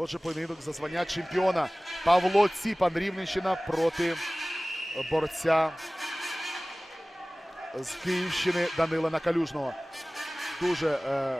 Отже, поєдинок за звання чемпіона. Павло Ціпан, Рівненщина проти борця з Київщини Данила Накалюжного. Дуже е,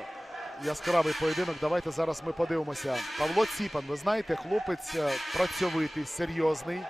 яскравий поєдинок. Давайте зараз ми подивимося. Павло Ціпан, ви знаєте, хлопець е, працьовитий, серйозний.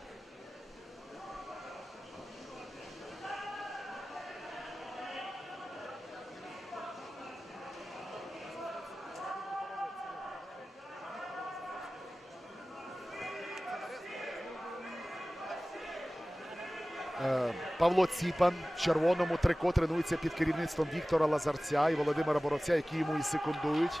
Павло Ціпан в червоному трико тренується під керівництвом Віктора Лазарця і Володимира Боровця, які йому і секундують.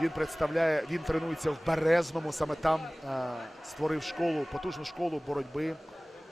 Він представляє, він тренується в Березному, саме там е, створив школу, потужну школу боротьби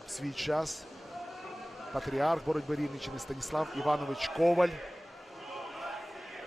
в свій час. Патріарх боротьби Рівненщини Станіслав Іванович Коваль.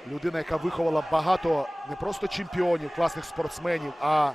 Людина, яка виховала багато не просто чемпіонів, класних спортсменів, а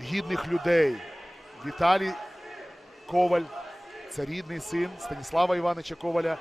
гідних людей. Віталій Коваль. Це рідний син Станіслава Івановича Коваля.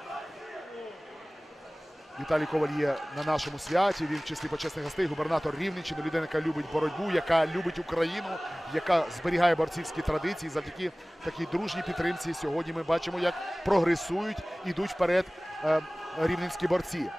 Віталій Коваль є на нашому святі. Він в числі почесних гостей, губернатор Рівненщини, людина, яка любить боротьбу, яка любить Україну, яка зберігає борцівські традиції. Завдяки такій дружній підтримці. Сьогодні ми бачимо, як прогресують, ідуть вперед е, рівненські борці.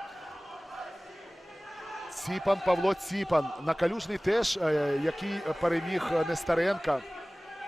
Ціпан Павло Ціпан. Накалюжний теж, е, який переміг Нестеренка.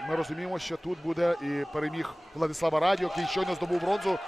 Ми розуміємо, що тут буде і переміг Владислава Радіо, який щойно здобув бронзу.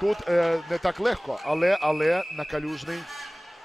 Тут е, не так легко, але, але накалюжний,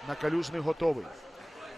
накалюжний готовий.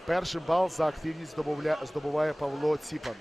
Перший бал за активність здобуває Павло Ціпан.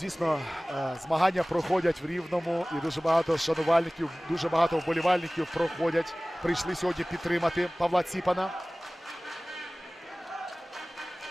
Звісно, е, змагання проходять в Рівному і дуже багато шанувальників, дуже багато вболівальників проходять. Прийшли сьогодні підтримати Павла Ціпана.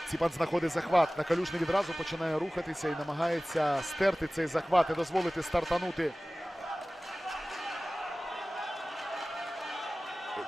Ціпан знаходить захват. Накалюжний відразу починає рухатися і намагається стерти цей захват і дозволити стартанути.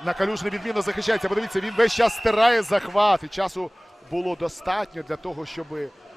Накалюжний відмінно захищається. Подивіться, він весь час стирає захват. І часу було достатньо для того, щоб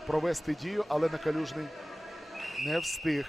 провести дію, але Накалюжний не встиг.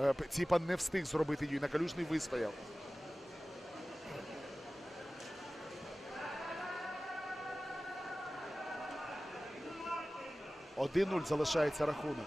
Е, Ціпан не встиг зробити дію. Накалюжний вистояв. Один-нуль залишається рахунок.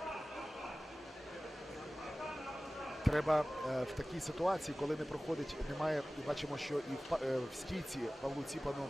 Треба е, в такій ситуації, коли не проходить, немає, і бачимо, що і е, в стійці Павлу Ціпану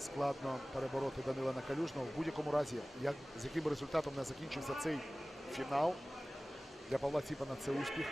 складно перебороти Данила Накалюжного. В будь-якому разі, як, з яким результатом не закінчився цей фінал, для Павла Ціпана це успіх.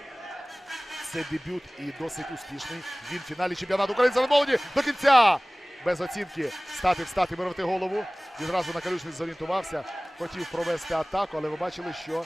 Це дебют і досить успішний. Він в фіналі чемпіонату України молоді до кінця. Без оцінки стати, встати, вирвати голову. Відразу Накалюжний зорієнтувався, хотів провести атаку, але ви бачили, що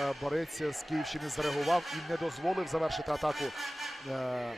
е, борець з Київщини зареагував і не дозволив завершити атаку е,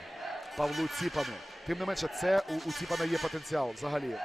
Павлу Ціпану. Тим не менше, це у, Ціпана є потенціал взагалі.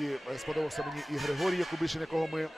І е, сподобався мені і Григорій Якубишин, якого ми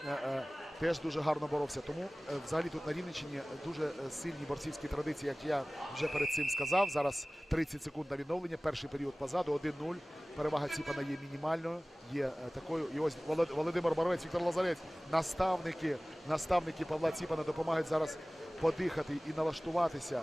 теж дуже гарно боровся. Тому е, взагалі тут на Рівненщині дуже е, сильні борцівські традиції, як я вже перед цим сказав. Зараз 30 секунд на відновлення. Перший період позаду 1-0. Перевага Ціпана є мінімальною. Є е, такою. І ось Волод- Володимир Боровець, Віктор Лазарець, наставники, наставники Павла Ціпана допомагають зараз подихати і налаштуватися.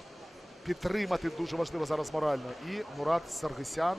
Підтримати дуже важливо зараз морально. І Мурат Саргисян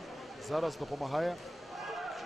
зараз допомагає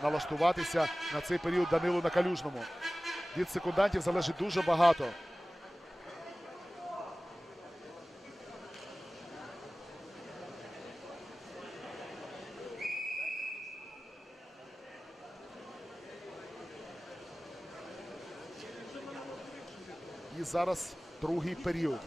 налаштуватися на цей період Данилу Накалюжному. Від секундантів залежить дуже багато. І зараз другий період.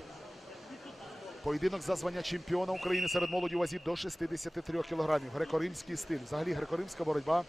Поєдинок за звання чемпіона України серед молоді у вазі до 63 кілограмів. Греко-римський стиль. Взагалі греко-римська боротьба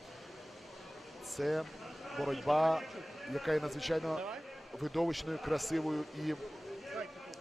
це боротьба, яка є надзвичайно видовищною, красивою і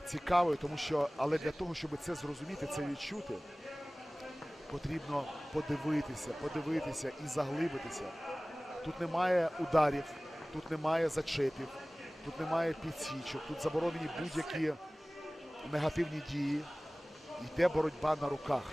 цікавою, тому що, але для того, щоб це зрозуміти, це відчути, потрібно подивитися, подивитися і заглибитися. Тут немає ударів, тут немає зачепів, тут немає підсічок, тут заборонені будь-які негативні дії. Йде боротьба на руках.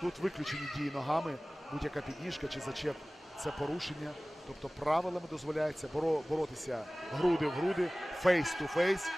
Тут виключені дії ногами, будь-яка підніжка чи зачеп це порушення. Тобто правилами дозволяється боро- боротися груди в груди, фейс ту фейс.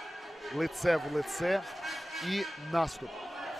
лице в лице і наступ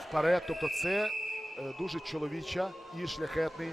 вперед. Тобто це е, дуже чоловіча і шляхетний,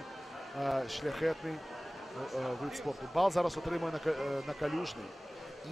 е, шляхетний е, е, вид спорту. Бал зараз отримує Нака- е, накалюжний.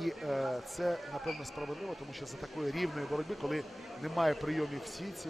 І е, це напевно справедливо, тому що за такої рівної боротьби, коли немає прийомів в сітці,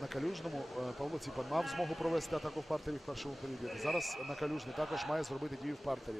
на Калюжному е, Павло Ціпан мав змогу провести атаку в партері в першому періоді. Зараз на Калюжний також має зробити дію в партері.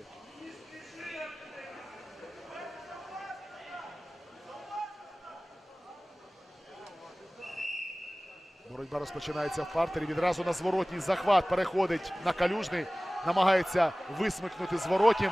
Боротьба розпочинається в партері. Відразу на зворотній захват переходить на Калюжний. Намагається висмикнути зворотнім.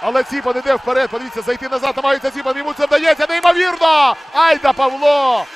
Але Ціпан іде вперед. Подивіться, зайти назад. Намагається Ціпан. Йому це вдається. Неймовірно! Айда Павло!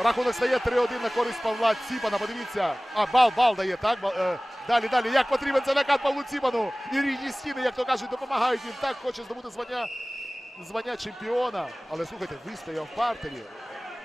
Рахунок стає 3-1 на користь Павла Ціпана. Подивіться. А, бал, бал дає, так? Е, далі, далі. Як потрібен це накат Павлу Ціпану. І рідні стіни, як то кажуть, допомагають. Він так хоче здобути звання, звання чемпіона. Але слухайте, вистояв в партері.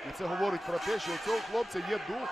І це говорить про те, що у цього хлопця є дух.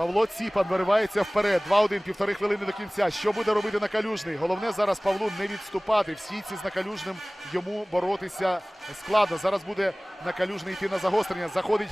Павло Ціпан виривається вперед. 2-1, півтори хвилини до кінця. Що буде робити Накалюжний? Головне зараз Павлу не відступати. В сітці з Накалюжним йому боротися складно. Зараз буде Накалюжний йти на загострення. Заходить,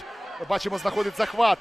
бачимо, знаходить захват.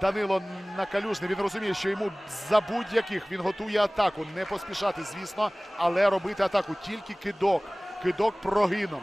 Данило Накалюжний. Він розуміє, що йому за будь-яких він готує атаку. Не поспішати, звісно, але робити атаку. Тільки кидок. Кидок прогином.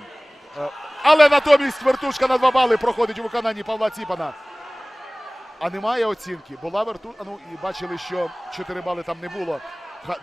Е, Але натомість вертушка на два бали проходить у виконанні Павла Ціпана. А немає оцінки. Була верту... Ну і бачили, що 4 бали там не було.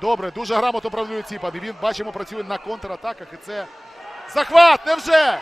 Добре, дуже грамотно правлює Ціпан. І він, бачимо, працює на контратаках. І це захват! Невже?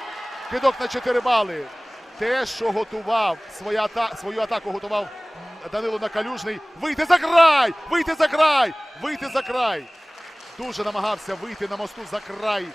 Кидок на 4 бали. Те, що готував, своя ата... свою атаку готував Данило Накалюжний. Вийти за край! Вийти за край! Вийти за край! Дуже намагався вийти на мосту за край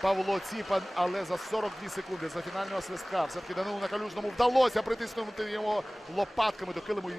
Павло Ціпан, але за 42 секунди за фінального свистка все-таки Данилу Накалюжному вдалося притиснути його лопатками до килиму. і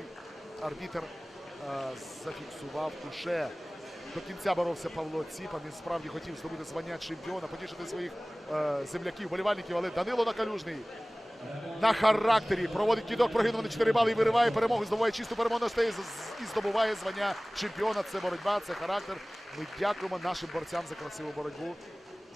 Арбітер е, зафіксував туше. До кінця боровся Павло Ціпан. Він справді хотів здобути звання чемпіона, потішити своїх е, земляків, болівальників, але Данило Накалюжний на характері проводить кідок, прогинув на 4 бали і вириває перемогу, здобуває чисту перемогу стає і здобуває звання чемпіона. Це боротьба, це характер. Ми дякуємо нашим борцям за красиву боротьбу.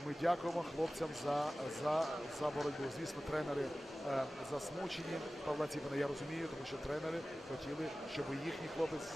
Ми дякуємо хлопцям за, за, за боротьбу. Звісно, тренери е, засмучені. Павла Ціпана я розумію, тому що тренери хотіли, щоб їхній хлопець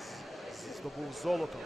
здобув золото.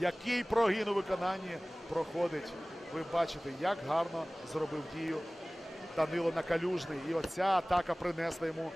Який прогін у виконанні проходить. Ви бачите, як гарно зробив дію Данило Накалюжний. І оця атака принесла йому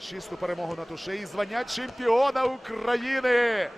чисту перемогу на туше і звання чемпіона України.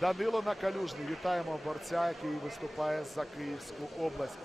Данило Накалюжний. Вітаємо борця, який виступає за Київську область.